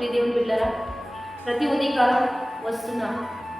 ప్రియదేవుని బిడ్డరా ప్రతి ఉదయకాలం వస్తున్న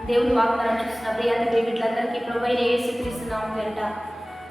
దేవుని వాగ్దానం చూసిన ప్రియాతి ప్రియ బిడ్డలందరికీ ప్రభుత్వ ఏ స్వీకరిస్తున్నాం వెంట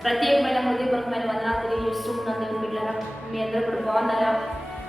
ప్రత్యేకమైన హృదయపరమైన వందనాలు తెలియజేస్తూ ఉన్నాం దేవుని బిడ్డరా. మీ అందరూ కూడా బాగున్నారా?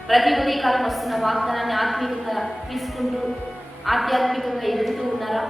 ప్రతి ఉదయకాలం వస్తున్న వాగ్దానాన్ని ఆత్మీయంగా తీసుకుంటూ ఆధ్యాత్మికంగా ఎదుగుతూ ఉన్నారా?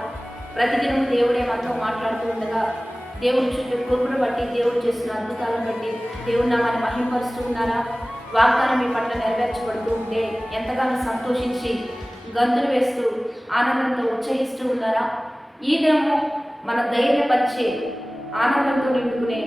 ప్రతిదినం దేవుడే మనతో మాట్లాడుతూ ఉండగా దేవుడి చుట్టూ కృపను బట్టి దేవుడు చేసిన అద్భుతాలను బట్టి దేవుడు నామాన్ని మహింపరుస్తూ ఉన్నారా? వాగ్దానం మీ పట్ల నెరవేర్చబడుతూ ఉంటే ఎంతగానో సంతోషించి గంతులు వేస్తూ ఆనందంతో ఉత్సహిస్తూ ఉన్నారా? ఈ దినము మన ధైర్యపరిచే ఆనందంతో నింపుకునే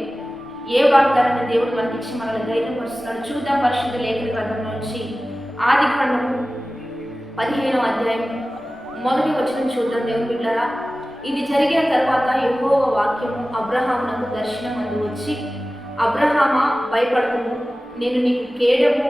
ఏ వాగ్దానాన్ని దేవుడు మనకి ఇచ్చి మనల్ని ధైర్యపరుస్తున్నాడు చూద్దాం పరిశుద్ధ లేఖన గ్రంథం నుంచి. ఆది కాండము పదిహేనవ అధ్యాయం. మొదటి వచ్చిన చూద్దాం దేవుని బిడ్డారా ఇది జరిగిన తర్వాత ఎక్కువ వాక్యము అబ్రహామునకు దర్శనం అందు వచ్చి అబ్రహామా భయపడకము. నేను నీకు కేడము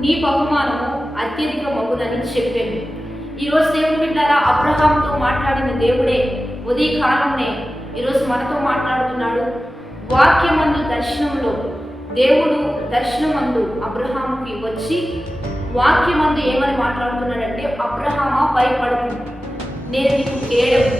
నీ బహుమానము అత్యధిక మగునని చెప్పాను. ఈరోజు దేవుని బిడ్డారా అబ్రహాంతో మాట్లాడిన దేవుడే ఉదయకాలంనే ఈరోజు మనతో మాట్లాడుతున్నాడు. వాక్యమందు దర్శనంలో దేవుడు దర్శనమందు అబ్రహాంకి వచ్చి వాక్యమందు ఏమని మాట్లాడుతున్నాడంటే అబ్రహామా భయపడకు. నేను నీకు కేడము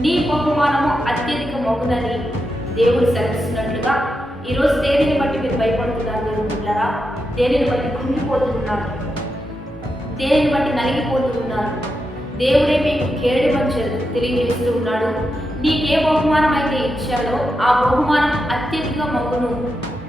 నీ బహుమానము అత్యధిక మగునని దేవుడు సరిస్తున్నాడు ఈరోజు దేనిని బట్టి మీరు భయపడుతున్నారు దేవుడులారా దేనిని బట్టి కుంగిపోతున్నారు దేనిని బట్టి నలిగిపోతున్నారు? దేవుడే మీకు కేడమని చె- తెలియజేస్తూ ఉన్నాడు. నీకే బహుమానం అయితే ఇచ్చాడో ఆ బహుమానం అత్యధిక మగును.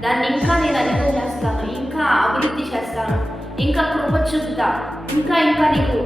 దాన్ని ఇంకా నేను అధికం చేస్తాను ఇంకా అభివృద్ధి చేస్తాను ఇంకా కృప చూపుతా ఇంకా ఇంకా నీకు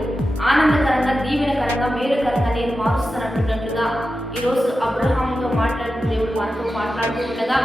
ఆనందకరంగా దీవెనకరంగా మేలుకరంగా నేను మారుస్తానంటున్నట్లుగా ఈరోజు అబ్రహాంతో మాట్లాడుతున్న దేవుడు మనతో మాట్లాడుతుండగా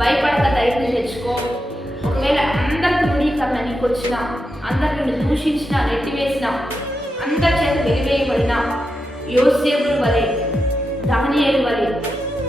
భయపడక ధైర్యం తెచ్చుకో. ఒకవేళ అందరి తృణీకరణ నీకు వచ్చిన అందరు నిన్ను దూషించిన నెట్టివేసిన అందరి చేత వెలివేయబడిన యోసేపులు వలె దహనీయుల వలె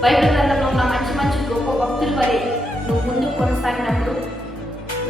బైబిల్ గ్రంథంలో ఉన్న మంచి మంచి గొప్ప భక్తులు వలె నువ్వు ముందుకు కొనసాగినప్పుడు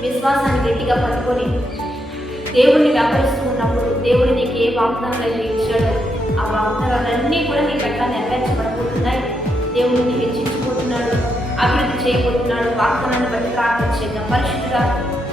విశ్వాసాన్ని గట్టిగా పట్టుకొని దేవుడిని వ్యాపరిస్తూ ఉన్నప్పుడు దేవుడు నీకు ఏ వాగ్దానాలు అయితే ఇచ్చాడో ఆ వాగ్దానాలన్నీ కూడా నీ పట్ల నెరవేర్చబడిపోతున్నాయి దేవుడిని నీ హెచ్చించిపోతున్నాడు అభివృద్ధి చేయబోతున్నాడు వాగ్దానాన్ని బట్టి ప్రార్థన చేద్దాం. పరిశుద్ధుగా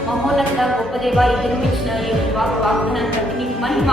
మహోన్నత గొప్ప దేవ ఈ నిర్మించిన ఈ వాక్ వాగ్దానాన్ని బట్టి నీకు మహిమ.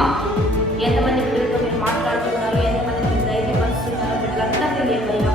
ఎంతమంది పిల్లలతో మీరు మాట్లాడుతున్నారు ఎంతమంది మీరు ధైర్యపరుస్తున్నారు బిడ్డలందరినీ లేవయ్యా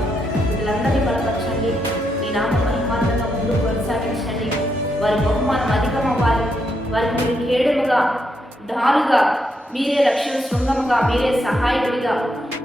వీళ్ళందరినీ బలపరచండి. మీ నామ మహిమాంతంగా ముందుకు కొనసాగించండి. వారి బహుమానం అధికం అవ్వాలి వారికి మీరు కేడముగా డాలుగా మీరే రక్షణ శృంగముగా మీరే సహాయకుడిగా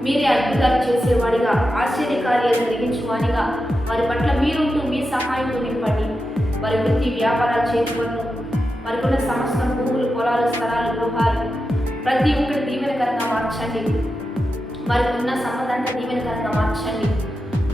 మీరే అద్భుతాలు చేసేవాడిగా ఆశ్చర్యకార్యాలు కలిగించేవాడిగా వారి పట్ల మీరుంటూ మీ సహాయంతో నింపండి. వారి వృత్తి వ్యాపారాలు చేతులను వారికి ఉన్న సమస్త భూములు పొలాలు స్థలాలు గృహాలు ప్రతి ఒక్కటి దీవెనకరంగా మార్చండి. వారికి ఉన్న సంపదంతా దీవెనకరంగా మార్చండి.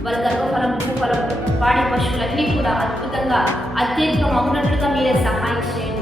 వారి గర్భఫలం భూఫలం పాడి పశువులన్నీ కూడా అద్భుతంగా అత్యధిక మౌనట్లుగా మీరే సహాయం చేయండి.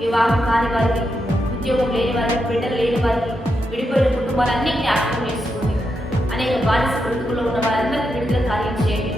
వివాహం కాని వారికి ఉద్యోగం లేని వారికి బిడ్డలు లేని వారికి విడిపోయిన కుటుంబాలన్నీ జ్ఞాపకం చేసుకోండి అనేక బానిస బ్రతుకులో ఉన్న వారందరికీ విడుదల కార్యం చేయండి.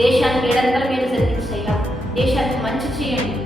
దేశానికి ఏడంతల మీద జరిగించయ్యా దేశానికి మంచి చేయండి.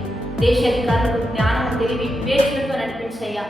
దేశాధికారులకు జ్ఞానం తెలివి వివేచనతో నడిపించయ్యా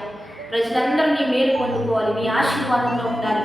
ప్రజలందరూ నీ మేలు పొందుకోవాలి. నీ ఆశీర్వాదంలో ఉండాలి.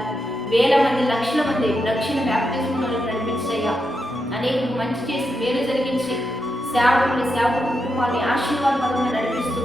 వేల మంది లక్షల మంది రక్షణ బ్యాప్టిజంలో నడిపించయ్యా అనేక మంచి చేసి మేలు జరిగించి సేవకుని సేవకు కుటుంబాన్ని ఆశీర్వాదంలో నడిపిస్తూ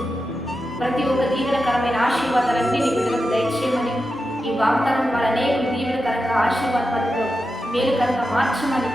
ప్రతి ఒక్క దీవెనకరమైన ఆశీర్వాదాలన్నీ నీ బిడ్డలకు దయచేయమని ఈ వాగ్దానం ద్వారా అనేక దీవెనకరంగా ఆశీర్వాదాలతో మేలుకరంగా మార్చమని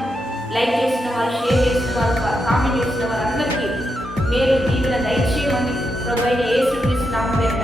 లైక్ చేసిన వారు షేర్ చేసిన వారు కామెంట్ చేసిన వారందరికీ మేలు దీవెన దయచేయమని ప్రభైన యేసు క్రీస్తు నామం పేరిట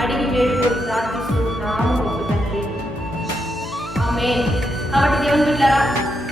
అడిగి వేడుకొని ప్రార్థిస్తూ నామ గొప్ప తండ్రి. ఆమె కాబట్టి దేవుని బిడ్డారా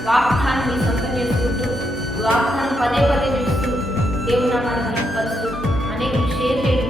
వాగ్దానం మీ సొంతం చేసుకుంటూ వాగ్దానం పదే పదే చూస్తూ దేవుని నామాన్ని మహిమపరుస్తూ అనేక షేర్ చేయడం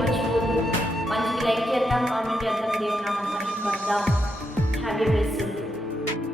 చేద్దాం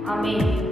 కామెంట్